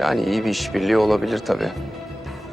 Yani iyi bir işbirliği olabilir tabii.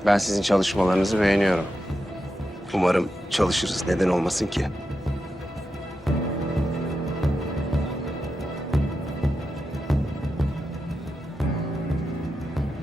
Ben sizin çalışmalarınızı beğeniyorum. Umarım çalışırız. Neden olmasın ki?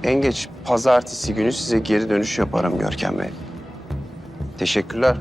En geç pazartesi günü size geri dönüş yaparım Görkem Bey. Teşekkürler.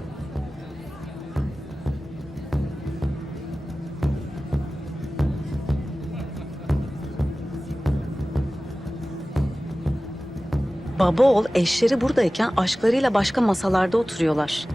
Baba oğul eşleri buradayken aşklarıyla başka masalarda oturuyorlar.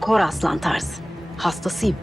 Kor aslan tarzı. Hastasıyım.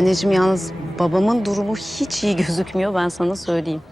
Anneciğim yalnız babamın durumu hiç iyi gözükmüyor ben sana söyleyeyim.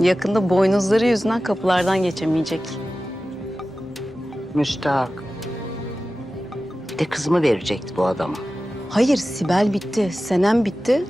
Yakında boynuzları yüzünden kapılardan geçemeyecek. Müstahak. Bir de kızımı verecekti bu adama. Hayır Sibel bitti, Senem bitti.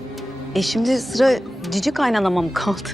E şimdi sıra cici kaynanama mı kaldı?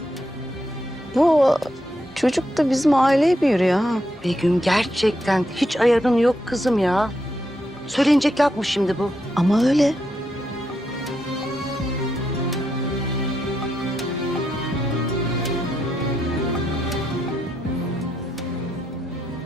Bu çocuk da bizim aileye büyür ha. Begüm gerçekten hiç ayarın yok kızım ya. Söylenecek laf mı şimdi bu? Ama öyle.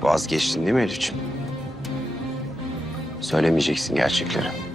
Vazgeçtin değil mi Elif'ciğim? Söylemeyeceksin gerçekleri.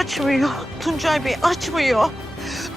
Açmıyor. Tuncay Bey açmıyor.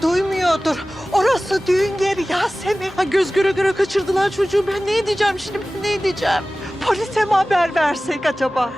Duymuyordur. Orası düğün yeri Yasemin. Ha, göz göre göre kaçırdılar çocuğu. Ben ne edeceğim şimdi? Ben ne edeceğim? Polise mi haber versek acaba?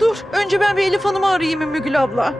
Dur. Önce ben bir Elif Hanım'ı arayayım Ümmügül abla.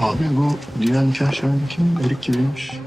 Abi bu dünya nikah şahidi kim? Erik gibiymiş.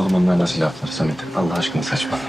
Oğlum onlar nasıl laflar Samet? Allah aşkına saçmalama.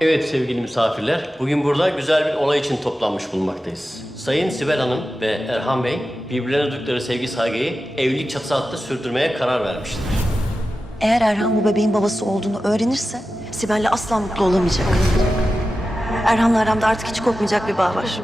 Evet sevgili misafirler, bugün burada güzel bir olay için toplanmış bulunmaktayız. Sayın Sibel Hanım ve Erhan Bey birbirlerine duydukları sevgi saygıyı evlilik çatısı altında sürdürmeye karar vermişler. Eğer Erhan bu bebeğin babası olduğunu öğrenirse Sibel'le asla mutlu olamayacak. Erhan'la aramda artık hiç kopmayacak bir bağ var.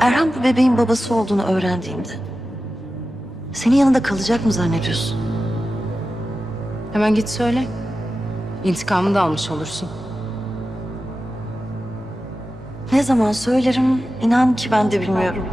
Erhan bu bebeğin babası olduğunu öğrendiğinde senin yanında kalacak mı zannediyorsun? Hemen git söyle. İntikamını da almış olursun. Ne zaman söylerim inan ki ben de bilmiyorum.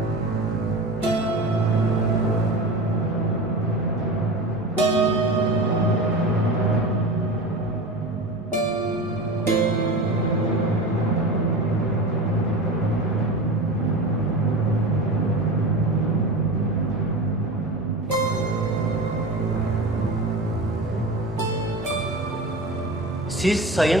Siz Sayın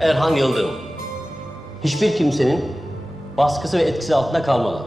Erhan Yıldırım, hiçbir kimsenin baskısı ve etkisi altında kalmadan,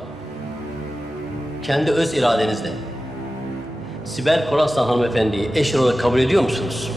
kendi öz iradenizle Sibel Koraslan hanımefendiyi eş olarak kabul ediyor musunuz?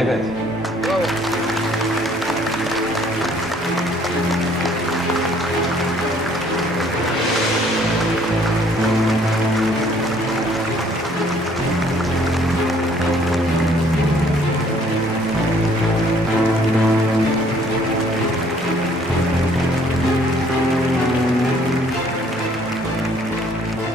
Evet.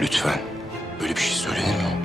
Lütfen. Böyle bir şey söylenir mi?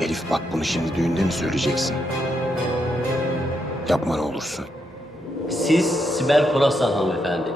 Elif bak bunu şimdi düğünde mi söyleyeceksin? Yapma ne olursun. Siz Sibel Koraslan hanımefendi.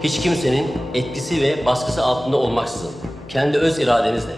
Hiç kimsenin etkisi ve baskısı altında olmaksızın kendi öz iradenizle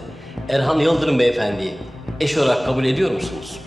Erhan Yıldırım beyefendiyi eş olarak kabul ediyor musunuz?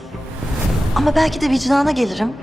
Ama belki de vicdana gelirim.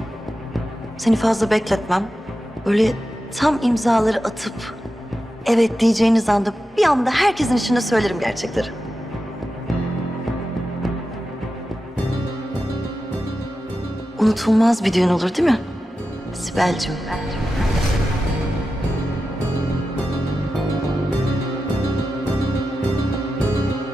Seni fazla bekletmem. Böyle tam imzaları atıp evet diyeceğiniz anda bir anda herkesin içinde söylerim gerçekleri. Unutulmaz bir düğün olur değil mi? Sibel'cim.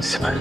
Sibel.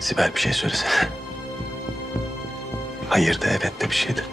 Sibel bir şey söylesene. Hayır de evet de bir şeydir.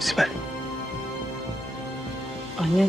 Sibel. Anne,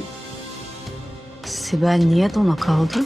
Sibel niye dona kaldı?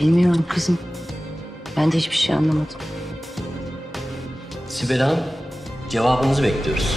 Bilmiyorum kızım. Ben de hiçbir şey anlamadım. Sibel Hanım, cevabınızı bekliyoruz.